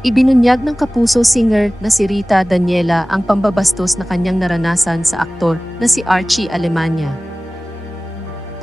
Ibinunyag ng kapuso singer na si Rita Daniela ang pambabastos na kanyang naranasan sa aktor na si Archie Alemania.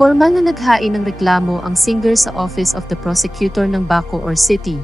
Formal na naghain ng reklamo ang singer sa Office of the Prosecutor ng Baco or City.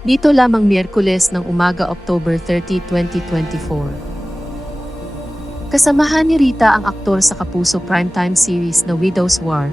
Dito lamang Miyerkules ng umaga October 30, 2024. Kasamahan ni Rita ang aktor sa kapuso primetime series na Widow's War.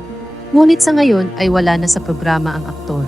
Ngunit sa ngayon ay wala na sa programa ang aktor.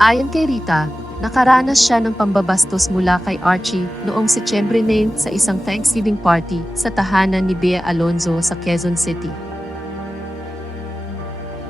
Ayon kay Rita, nakaranas siya ng pambabastos mula kay Archie noong Setyembre 9 sa isang Thanksgiving party sa tahanan ni Bea Alonzo sa Quezon City.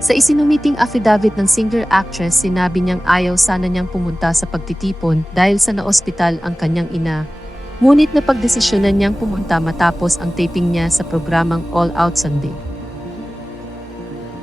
Sa isinumiting affidavit ng singer-actress, sinabi niyang ayaw sana niyang pumunta sa pagtitipon dahil sa naospital ang kanyang ina. Ngunit napagdesisyonan niyang pumunta matapos ang taping niya sa programang All Out Sunday.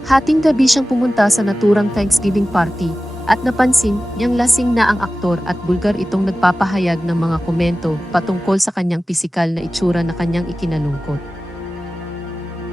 Hating gabi siyang pumunta sa naturang Thanksgiving party at napansin niyang lasing na ang aktor at bulgar itong nagpapahayag ng mga komento patungkol sa kanyang pisikal na itsura na kanyang ikinalungkot.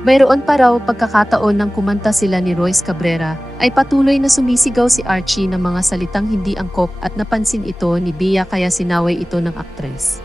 Mayroon pa raw pagkakataon ng kumanta sila ni Royce Cabrera, ay patuloy na sumisigaw si Archie ng mga salitang hindi angkop at napansin ito ni Bia kaya sinaway ito ng aktres.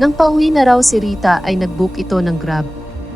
Nang pauwi na raw si Rita ay nagbook ito ng Grab.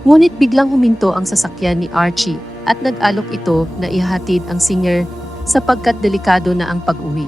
Ngunit biglang huminto ang sasakyan ni Archie at nag-alok ito na ihatid ang singer sapagkat delikado na ang pag-uwi.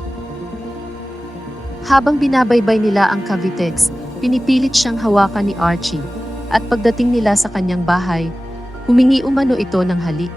Habang binabaybay nila ang Cavitex, pinipilit siyang hawakan ni Archie at pagdating nila sa kanyang bahay, humingi umano ito ng halik.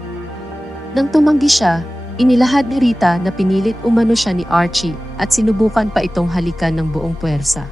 Nang tumanggi siya, inilahad ni Rita na pinilit umano siya ni Archie at sinubukan pa itong halikan ng buong puwersa.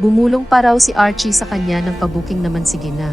Bumulong pa raw si Archie sa kanya ng pabuking naman sige na.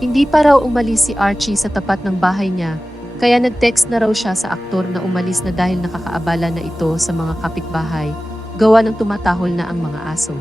Hindi pa raw umalis si Archie sa tapat ng bahay niya, kaya nag-text na raw siya sa aktor na umalis na dahil nakakaabala na ito sa mga kapitbahay, gawa ng tumatahol na ang mga aso.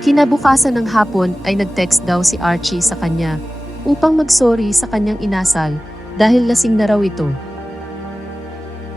Kinabukasan ng hapon ay nag-text daw si Archie sa kanya upang mag-sorry sa kanyang inasal dahil lasing na raw ito.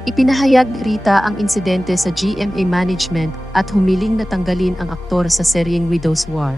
Ipinahayag Rita ang insidente sa GMA Management at humiling na tanggalin ang aktor sa seryeng Widow's War.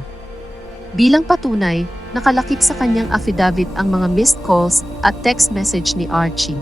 Bilang patunay, nakalakip sa kanyang affidavit ang mga missed calls at text message ni Archie.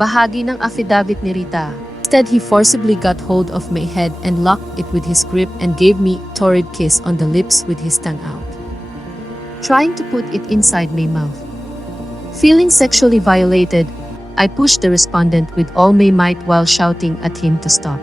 Bahagi ng affidavit ni Rita, Instead, he forcibly got hold of my head and locked it with his grip and gave me torrid kiss on the lips with his tongue out. Trying to put it inside my mouth. Feeling sexually violated, I pushed the respondent with all my might while shouting at him to stop.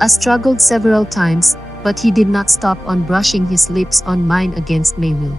I struggled several times, but he did not stop on brushing his lips on mine against my will.